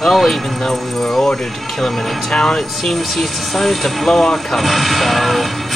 Well, even though we were ordered to kill him in a town, it seems he's decided to blow our cover, so...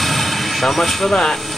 So much for that.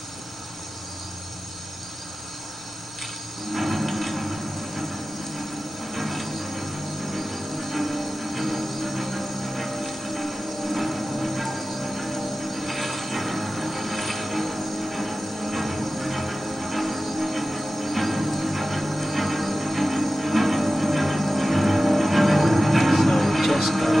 Just.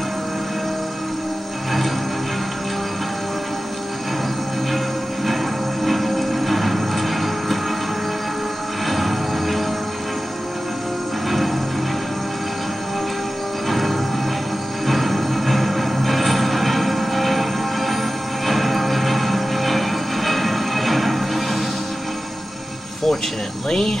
Fortunately,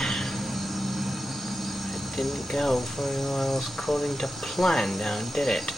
go very well according to plan now, did it?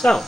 So,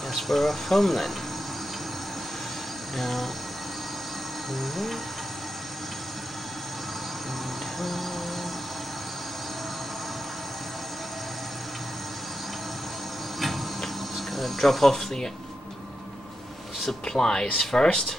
guess we're off home then. Now, drop off the supplies first.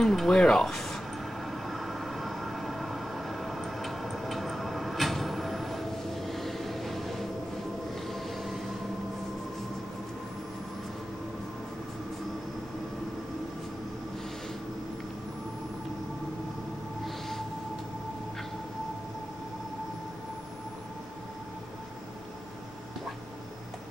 And we're off.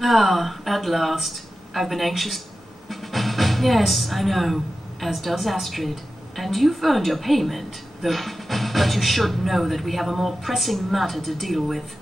Ah, at last. I've been anxious. Yes, I know. As does Astrid. And you've earned your payment, though. But you should know that we have a more pressing matter to deal with.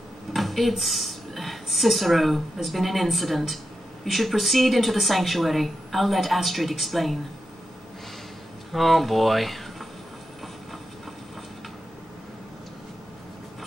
It's. Cicero. There's been an incident. You should proceed into the sanctuary. I'll let Astrid explain. Oh boy.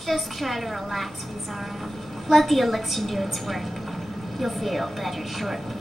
Just try to relax, Veezara. Let the elixir do its work. You'll feel better shortly.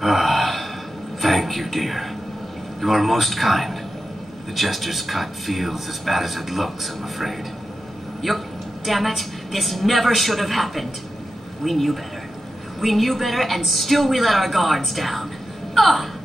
Ah, thank you, dear. You are most kind. The Jester's cut feels as bad as it looks, I'm afraid. You, damn it, this never should have happened. We knew better. We knew better, and still we let our guards down. Ah!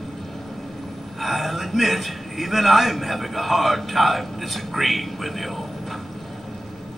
I'll admit, even I'm having a hard time disagreeing with you.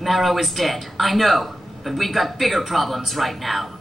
Maro is dead, I know, but we've got bigger problems right now.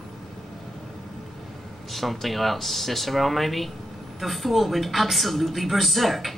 Something about Cicero, maybe? The fool went absolutely berserk.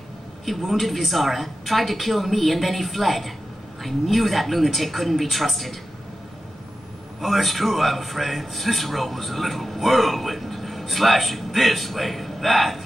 He wounded Veezara, tried to kill me, and then he fled. I knew that lunatic couldn't be trusted. Oh, that's true, I'm afraid. Cicero was a little whirlwind, slashing this way and that.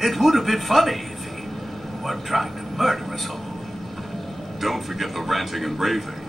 It would have been funny if he weren't trying to murder us all. Don't forget the ranting and raving.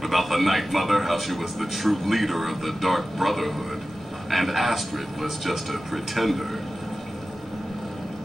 About the Night Mother, how she was the true leader of the Dark Brotherhood. And Astrid was just a pretender.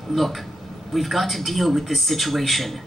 Look, we've got to deal with this situation.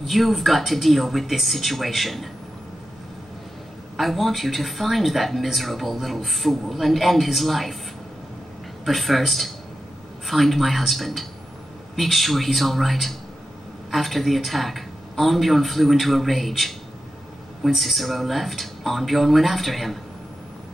You've got to deal with this situation. I want you to find that miserable little fool and end his life. But first, find my husband. Make sure he's all right. After the attack, Arnbjorn flew into a rage. When Cicero left, Arnbjorn went after him.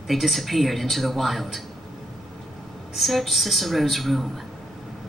They disappeared into the wild. Search Cicero's room.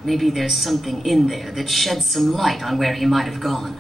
Maybe there's something in there that sheds some light on where he might have gone.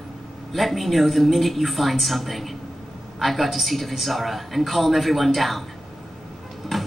Let me know the minute you find something. I've got to see to Veezara and calm everyone down.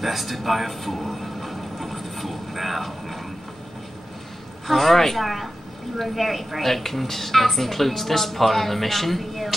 Bested by a fool. Who's the fool now? hmm? All right. Veezara. You were very brave. That, con- that concludes this part of the mission.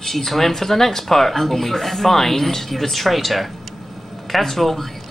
She's Come in for the next part I'll when we find indebted, the dearest traitor. Catsville.